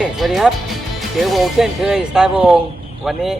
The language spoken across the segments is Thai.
สวัสดีครับเจอโวงเช่นเคยสไตล์โวงวันนี้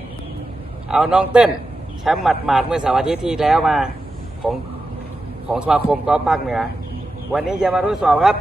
เอาน้องเต้นแชมป์หมัดหมาดๆเมื่อเสาร์อาทิตย์ที่แล้วมาของของสมาคมกอล์ฟภาคเหนือ วันนี้จะมาทดสอบครับ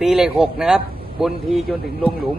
ตีเหล็กหกนะครับบนทีจนถึงลงหลุม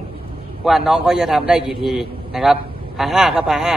ว่าน้องเขาจะทำได้กี่ทีนะครับพาห้าครับพาห้า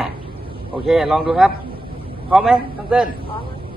โอเค ลองดูครับพร้อมไหมน้องเต้น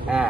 อ่า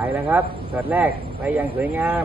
ไปแล้วครับช็อตแรกไปอย่างสวยงาม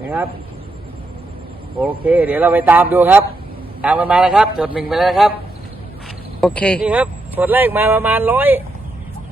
นะครับ โอเค เดี๋ยวเราไปตามดูครับ ตามกันมานะครับช็อตหนึ่งไปแล้วนะครับ โอเคนี่ครับช็อตแรกมาประมาณร้อย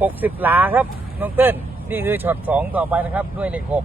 หกสิบหลาครับน้องเติ้ลนี่คือช็อตสองต่อไปนะครับ ด้วยเหล็กหก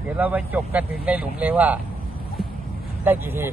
เดี๋ยวเราไปจบกันถึงในหลุมเลยว่า ได้กี่ที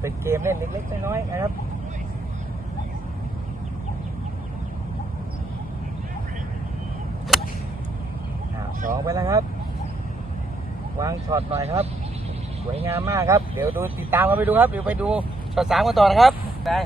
เป็นเกมเล่นเล็กๆน้อยๆนะครับ สองไปแล้วครับ วางช็อตหน่อยครับ สวยงามมากครับ เดี๋ยวดูติดตามกันไปดูครับ เดี๋ยวไปดูช็อตสามกันต่อนะครับได้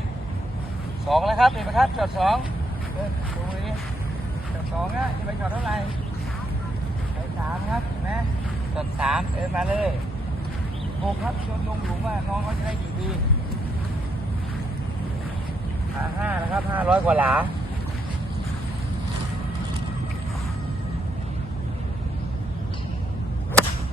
สองแล้วครับเห็นไหมครับช็อตสองเดินดูดิช็อตสองนะจะไปช็อตเท่าไหร่ไปสามครับเห็นไหมช็อตสามเดินมาเลยหกครับจนลงหลุมว่าน้องเขาจะได้กี่ทีอ่าห้านะครับห้าร้อยกว่าหลา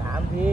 สามที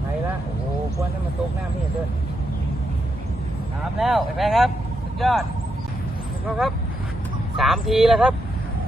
ไปละ โอ้โหควนนั้นมันตกหน้าไม่เห็นเดินสามแล้วเห็นไหมครับสุดยอดเห็นไหมครับสามทีแล้วครับ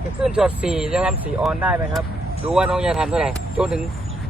จะขึ้นช็อตสี่จะทำสี่ออนได้ไหมครับ ดูว่าน้องจะทำเท่าไหร่จนถึง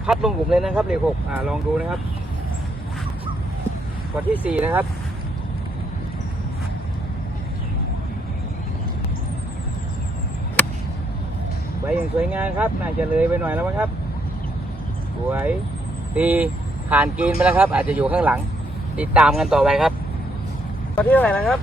พัดลงกลุ่มเลยนะครับเลขหกอ่าลองดูนะครับช็อตที่สี่นะครับไปอย่างสวยงามครับ น่าจะเลยไปหน่อยแล้วมั้งครับ สวยตี ผ่านกรีนไปแล้วครับ อาจจะอยู่ข้างหลัง ติดตามกันต่อไปครับช็อตที่เท่าไหร่นะครับ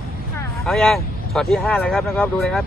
เอายังช็อตที่ห้าแล้วครับนะครับดูนะครับ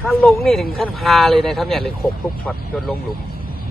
ถ้าลงนี่ถึงขั้นพาเลยนะครับเนี่ยเลยหกทุกช็อตจนลงหลุม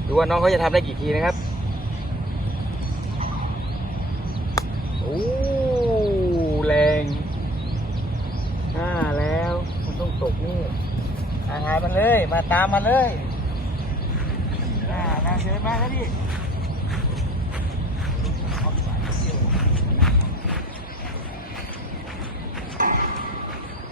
ดูว่าน้องเขาจะทำได้กี่ทีนะครับโอ้แรงห้าแล้วมันต้องตกนี่อาหารมันเลย มาตามมาเลยอ่ามาเชิญมาแล้วดิช็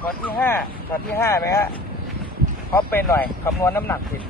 อตที่ห้าช็อตที่ห้าไหมฮะท็อเป็นหน่อยคำนวณน้ำหนักผิด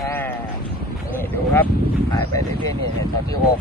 อ่านี่ดูครับหายไปเรื่อยๆนี่ช็อตที่หก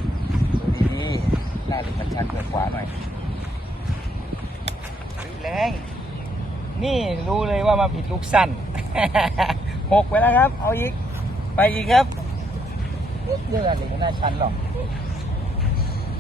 ดูดีๆหน้าหรือมันชันเกินขวาหน่อยแรงนี่รู้เลยว่ามาผิดลูกสั้นหกไปแล้วครับ เอาอีก ไปอีกครับเดียอะไรไม่น่าชันหรอก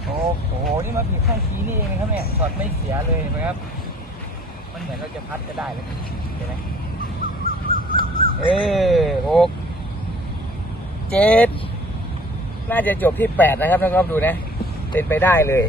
โอ้โห นี่มาผิดข้างคีนี่เองครับเนี่ยช็อตไม่เสียเลยนไหมครับ มันเหมือนเราจะพัดก็ได้แล้วเห็นไหมเออหกเจ็ดน่าจะจบที่แปดนะครับน้องก๊อฟดูนะ เป็นไปได้เลย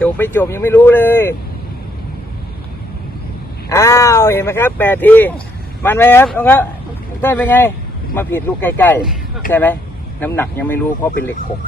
จบไม่จบยังไม่รู้เลยอ้าวเห็นไหมครับแปดทีมันไหมครับน้องครับได้เป็นไง มาผิดลูกใกล้ๆ ใช่ไหมน้ำหนักยังไม่รู้เพราะเป็นเหล็กหก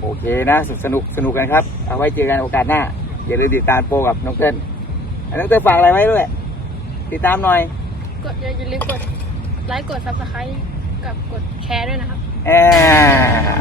โอเคนะสนุกสนุกกันครับ เอาไว้เจอกันโอกาสหน้า อย่าลืมติดตามโปรกับน้องเต้นอะน้องเต้นฝากอะไรไว้ด้วย ติดตามหน่อย กดอย่าลืมกดไลค์กดซับสไครต์กับกดแชร์ด้วยนะครับ แอา